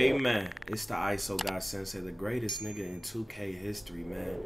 Amen. It's the ISO God Sensei, the greatest nigga in 2K history, man.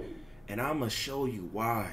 And I'ma show you why.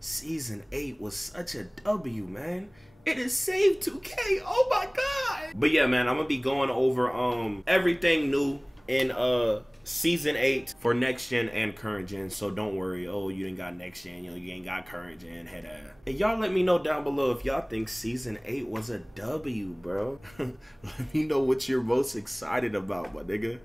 Season 8 was such a W, man. It is saved 2K. Oh my god. But yeah, man, I'm gonna be going over um everything new in uh season eight for next gen and current gen. So don't worry. Oh, you ain't got next gen. You know, you ain't got current gen. Head ass. And y'all let me know down below if y'all think season eight was a W, bro. let me know what you're most excited about, my nigga.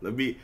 Let me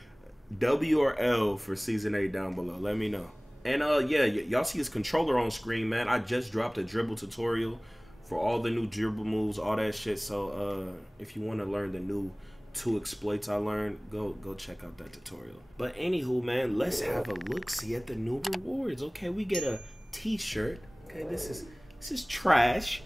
W or L for season eight down below. Let me know. And uh, yeah, y'all see his controller on screen, man. I just dropped a dribble tutorial for all the new dribble moves, all that shit. So uh, if you want to learn the new two exploits I learned, go go check out that tutorial. But anywho, man, let's have a look see at the new rewards. Okay, we get a t-shirt. Okay, this is this is trash.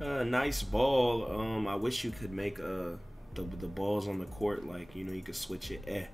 Uh, nice ball. Um, I wish you could make uh the the balls on the court like you know you could switch it. Eh.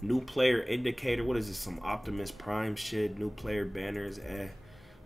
New player indicator. What is this? Some Optimus Prime shit. New player banners. Eh.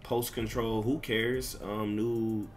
Post control. Who cares? Um, new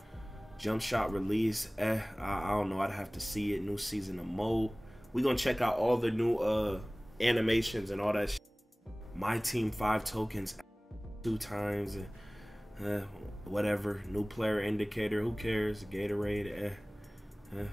Jump shot release, eh, I, I, don't know. I'd have to see it. New season of mode. we gonna check out all the new uh animations and all that shit. My team five tokens two times and uh, whatever. New player indicator, who cares? Gatorade, eh. eh.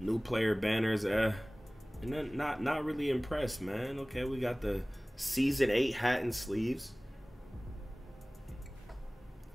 New player banners, eh. And then not not really impressed, man. Okay, we got the season eight hat and sleeves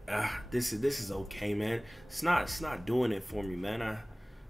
uh, this is this is okay, man. It's not it's not doing it for me, man. I,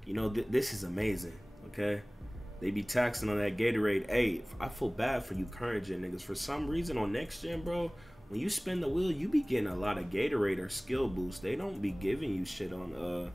you know, th this is amazing. Okay, they be taxing on that Gatorade. Hey, I feel bad for you current gen niggas. For some reason on next gen, bro, when you spin the wheel, you be getting a lot of Gatorade or skill boost. They don't be giving you shit on uh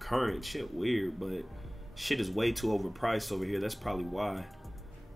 current shit. Weird, but shit is way too overpriced over here. That's probably why.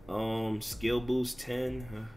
Um, skill boost ten.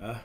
Uh, uh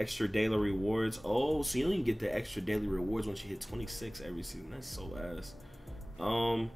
extra daily rewards. Oh, so you even get the extra daily rewards once you hit 26 every season. That's so ass. Um,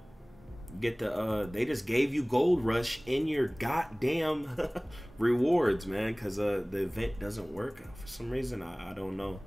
get the uh, they just gave you Gold Rush in your goddamn rewards, man, because uh, the event doesn't work for some reason. I, I don't know.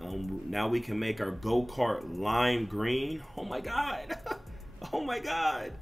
Um, now we can make our go kart lime green. Oh my god. oh my god.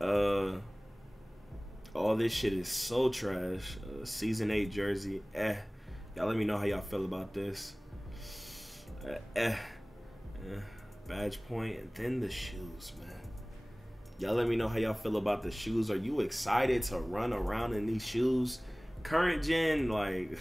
Uh, all this shit is so trash. Uh, season eight jersey, eh. Y'all let me know how y'all feel about this. Uh, eh, eh, badge point, and then the shoes, man. Y'all let me know how y'all feel about the shoes. Are you excited to run around in these shoes? Current gen, like,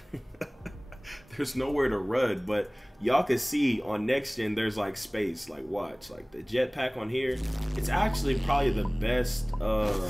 there's nowhere to run, but y'all can see on next gen, there's like space. Like, watch, like the jetpack on here, it's actually probably the best, uh,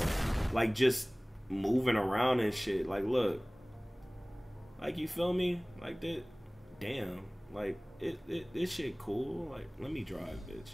like just moving around and shit. Like, look, like you feel me? Like that. Damn. Like it, it. This shit cool. Like let me drive, bitch.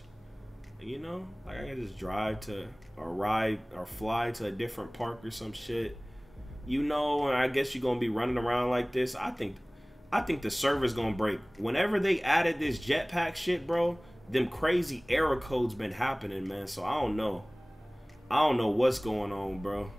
You know, like I can just drive to or ride or fly to a different park or some shit. You know, and I guess you're gonna be running around like this. I think, I think the server's gonna break. Whenever they added this jetpack shit, bro, them crazy error codes been happening, man. So I don't know. I don't know what's going on, bro.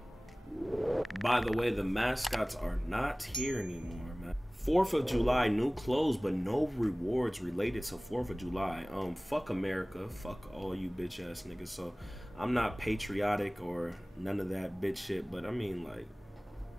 By the way, the mascots are not here anymore, man. 4th of July, new clothes, but no rewards related to 4th of July. Um, fuck America. Fuck all you bitch ass niggas. So, I'm not patriotic or none of that bitch shit, but I mean, like,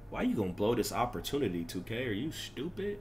why you gonna blow this opportunity, 2K? Are you stupid?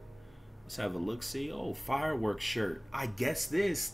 Let's have a look see. Oh, fireworks shirt. I guess this.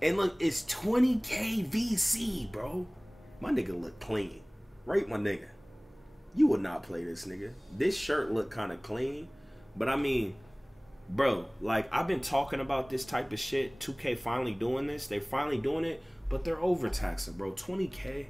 And look, it's 20K VC, bro. My nigga look clean. Right, my nigga? You would not play this nigga. This shirt look kind of clean, but I mean, bro, like I've been talking about this type of shit. 2K finally doing this. They finally doing it, but they're overtaxing, bro. 20K.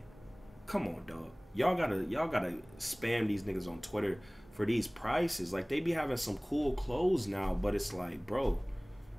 Come on, dog. Y'all gotta y'all gotta spam these niggas on Twitter for these prices. Like they be having some cool clothes now, but it's like, bro,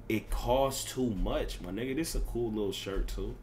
it costs too much, my nigga. This is a cool little shirt too.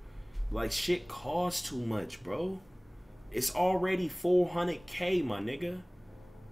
Like shit costs too much, bro. It's already 400k, my nigga.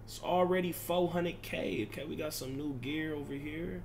It's already 400k. Okay, we got some new gear over here.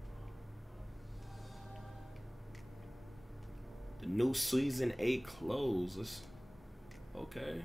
The new season 8 clothes. Okay.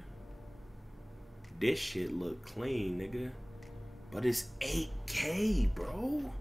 This shit look clean, nigga. But it's 8k, bro.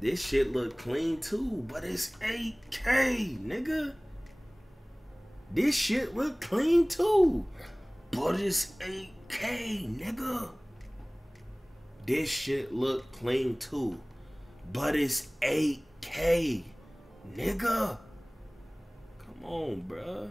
This shit look clean too, but it's 8k, nigga. This shit look clean too. But it's 8K, nigga. This shit look clean too. But it's 8K, nigga. Come on, bruh.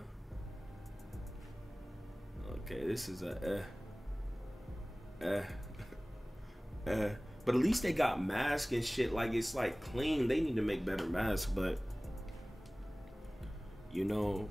Okay, this is a eh. Eh. eh. But at least they got masks and shit. Like, it's like clean. They need to make better masks, but you know,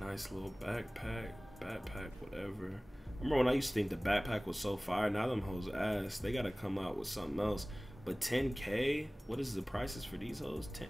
nice little backpack, backpack, whatever. Remember when I used to think the backpack was so fire? Now them hoes ass. They gotta come out with something else. But 10k, what is the prices for these hoes? 10.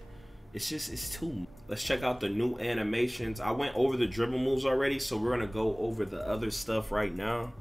It's just it's too. Let's check out the new animations. I went over the dribble moves already, so we're gonna go over the other stuff right now.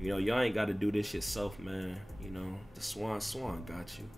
You know, y'all ain't got to do this yourself, man. You know, the Swan Swan got you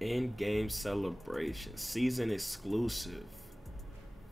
in-game celebration, season exclusive,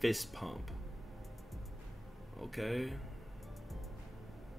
fist pump. Okay.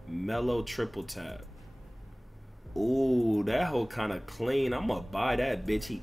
Mellow triple tap. Ooh, that whole kind of clean. I'm gonna buy that bitch. He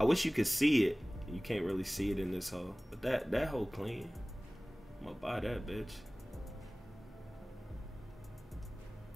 I wish you could see it. You can't really see it in this hole. But that that whole clean. I'm gonna buy that bitch.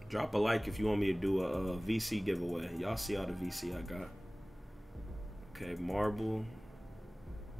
Drop a like if you want me to do a, a VC giveaway. Y'all see all the VC I got. Okay, marble.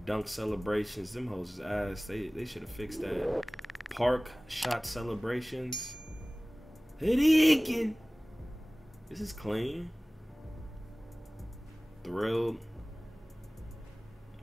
Dunk celebrations. Them hoes ass. They they should have fixed that. Park shot celebrations. Hidden. This is clean. Thrilled.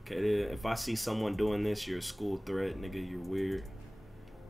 Okay, if I see someone doing this, you're a school threat, nigga. You're weird.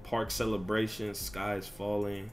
Park celebrations. Sky is falling.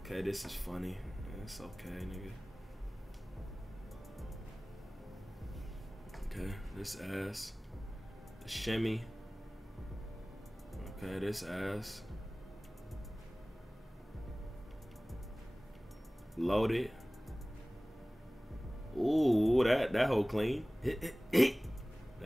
Okay, this is funny. It's okay, nigga. Okay, this ass. The shimmy. Okay, this ass. Loaded. Ooh, that that whole clean. that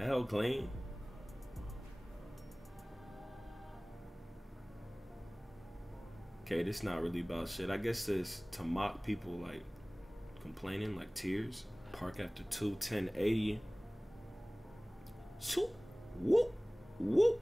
whole clean. Okay, this not really about shit. I guess this to mock people like complaining, like tears. Park after two, 1080. Swoop, whoop, whoop.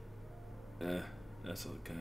Uh, that's okay.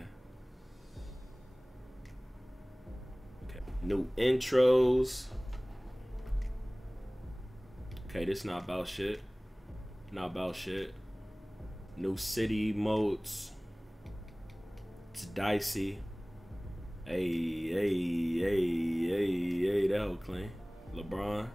Okay, new intros. Okay, this not about shit. Not about shit. New city emotes. It's dicey. Hey, hey, hey, hey, hey, that was clean. LeBron.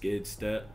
Skid step.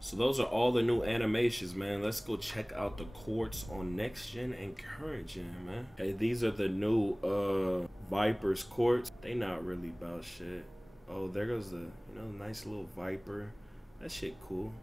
So those are all the new animations, man. Let's go check out the courts on next gen and current gen, man. Hey, these are the new uh Vipers courts. They not really about shit. Oh, there goes the you know nice little Viper. That shit cool.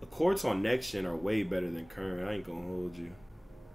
The courts on next gen are way better than current. I ain't gonna hold you.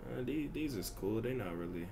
Uh, these these is cool. They not really.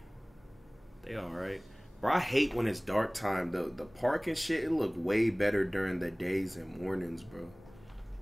They all right. Bro, I hate when it's dark time. The the park and shit. It look way better during the days and mornings, bro.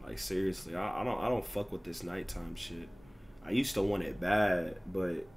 Like seriously, I, I don't I don't fuck with this nighttime shit. I used to want it bad, but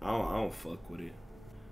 I don't I don't fuck with it.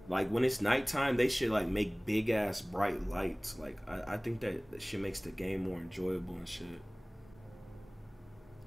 Like when it's nighttime, they should like make big ass bright lights. Like I, I think that, that shit makes the game more enjoyable and shit.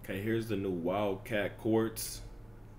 Okay, here's the new Wildcat courts.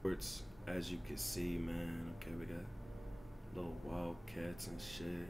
Courts, as you can see, man. Okay, we got little Wildcats and shit.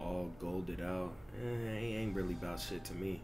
All golded out. Eh, ain't really about shit to me.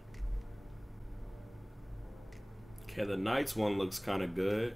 Okay, the Knights one looks kind of good.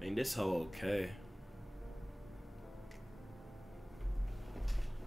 I mean, this whole okay.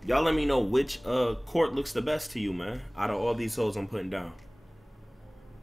Y'all let me know which uh court looks the best to you, man. Out of all these hoes I'm putting down.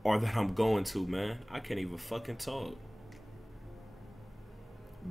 Or that I'm going to, man. I can't even fucking talk.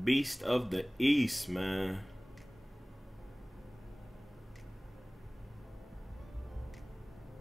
Beast of the East, man.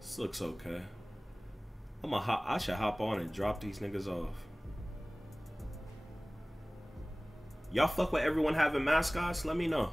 This looks okay. I'm a hop, I should hop on and drop these niggas off. Y'all fuck with everyone having mascots? Let me know.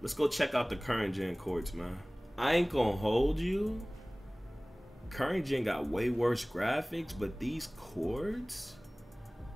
Let's go check out the current gen courts, man. I ain't gonna hold you. Current gen got way worse graphics, but these courts,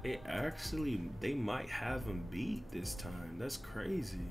it actually, they might have him beat this time. That's crazy.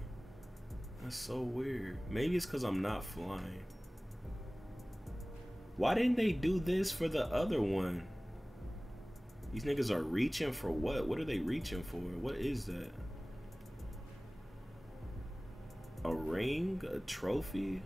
That's so weird. Maybe it's because I'm not flying. Why didn't they do this for the other one? These niggas are reaching for what? What are they reaching for? What is that? A ring? A trophy?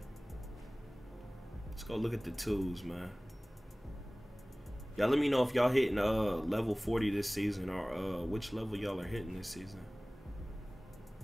Let's go look at the tools, man. Y'all let me know if y'all hitting uh level 40 this season or uh which level y'all are hitting this season.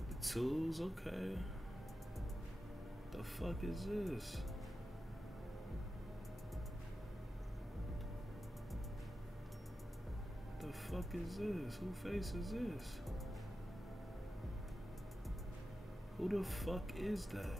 The tools, okay. The fuck is this? The fuck is this? Who face is this? Who the fuck is that?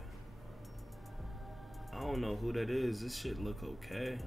I don't know who that is. This shit look okay.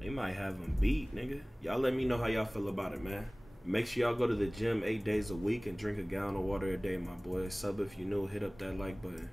They might have him beat, nigga. Y'all let me know how y'all feel about it, man. Make sure y'all go to the gym eight days a week and drink a gallon of water a day, my boy. Sub if you new, hit up that like button.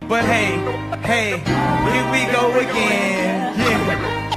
But hey, hey, here we go again. Yeah.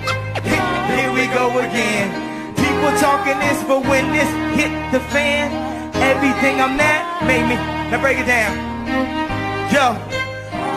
Here we go again. People talking this, but when this hit the fan, everything I'm at made me. Now break it down. Yo,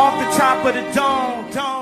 off the top of the dome, dome.